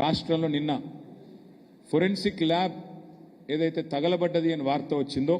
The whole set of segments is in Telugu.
రాష్ట్రంలో నిన్న ఫొరెన్సిక్ ల్యాబ్ ఏదైతే తగలబడ్డది అని వార్త వచ్చిందో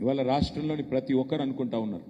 ఇవాళ రాష్ట్రంలోని ప్రతి ఒక్కరు అనుకుంటా ఉన్నారు.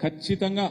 ఖచ్చితంగా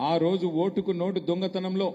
ఆ రోజు ఓటుకు నోటు దొంగతనంలో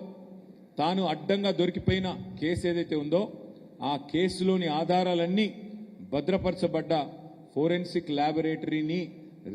తాను అడ్డంగా దొరికిపోయిన కేసు ఏదైతే ఉందో ఆ కేసులోని ఆధారాలన్నీ భద్రపరచబడ్డ ఫోరెన్సిక్ ల్యాబొరేటరీని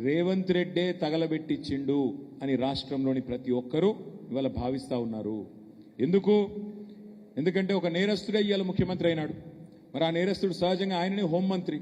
రేవంత్ రెడ్డే తగలబెట్టించిండు అని రాష్ట్రంలోని ప్రతి ఒక్కరూ ఇవాళ భావిస్తా ఉన్నారు. ఎందుకు? ఎందుకంటే ఒక నేరస్తుడే ఇవాళ ముఖ్యమంత్రి అయినాడు. మరి ఆ నేరస్తుడు సహజంగా ఆయననే హోంమంత్రి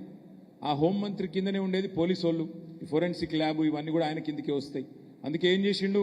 ఆ హోంమంత్రి కిందనే ఉండేది పోలీసు వాళ్ళు ఈ ఫోరెన్సిక్ ల్యాబ్ ఇవన్నీ కూడా ఆయన కిందకే వస్తాయి. అందుకే ఏం చేసిండు?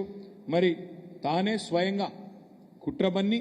మరి తానే స్వయంగా కుట్రబన్ని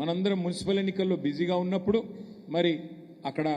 మనందరం మున్సిపల్ ఎన్నికల్లో బిజీగా ఉన్నప్పుడు మరి అక్కడ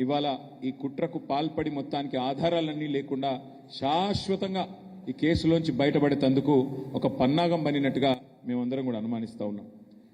ఇవాళ ఈ కుట్రకు పాల్పడి మొత్తానికి ఆధారాలన్నీ లేకుండా శాశ్వతంగా ఈ కేసులోంచి బయటపడేటందుకు ఒక పన్నాగం బనినట్టుగా మేమందరం కూడా అనుమానిస్తూ ఉన్నాం.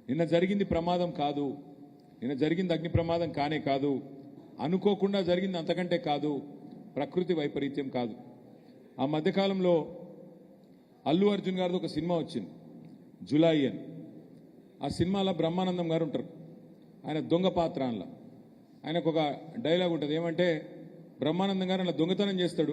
నిన్న జరిగింది ప్రమాదం కాదు. నిన్న జరిగింది అగ్ని ప్రమాదం కానే కాదు. అనుకోకుండా జరిగింది అంతకంటే కాదు. ప్రకృతి వైపరీత్యం కాదు. ఆ మధ్యకాలంలో అల్లు అర్జున్ గారిది ఒక సినిమా వచ్చింది. జులై అని. ఆ సినిమాలో బ్రహ్మానందం గారు ఉంటారు. ఆయన దొంగ పాత్ర అందులో ఆయనకు ఒక డైలాగ్ ఉంటుంది. ఏమంటే బ్రహ్మానందం గారు అలా దొంగతనం చేస్తాడు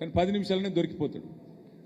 కానీ పది నిమిషాలనే దొరికిపోతాడు.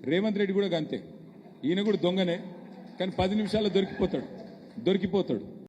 రేవంత్ రెడ్డి కూడా అంతే ఈయన కూడా దొంగనే కానీ పది నిమిషాల్లో దొరికిపోతాడు. దొరికిపోతాడు.